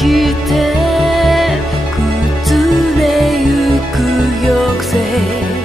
て崩れゆく抑制。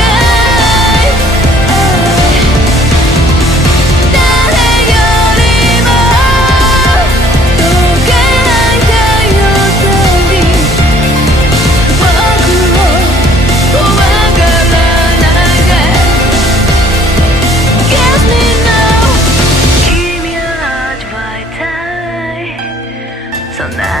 now.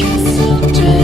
kiss or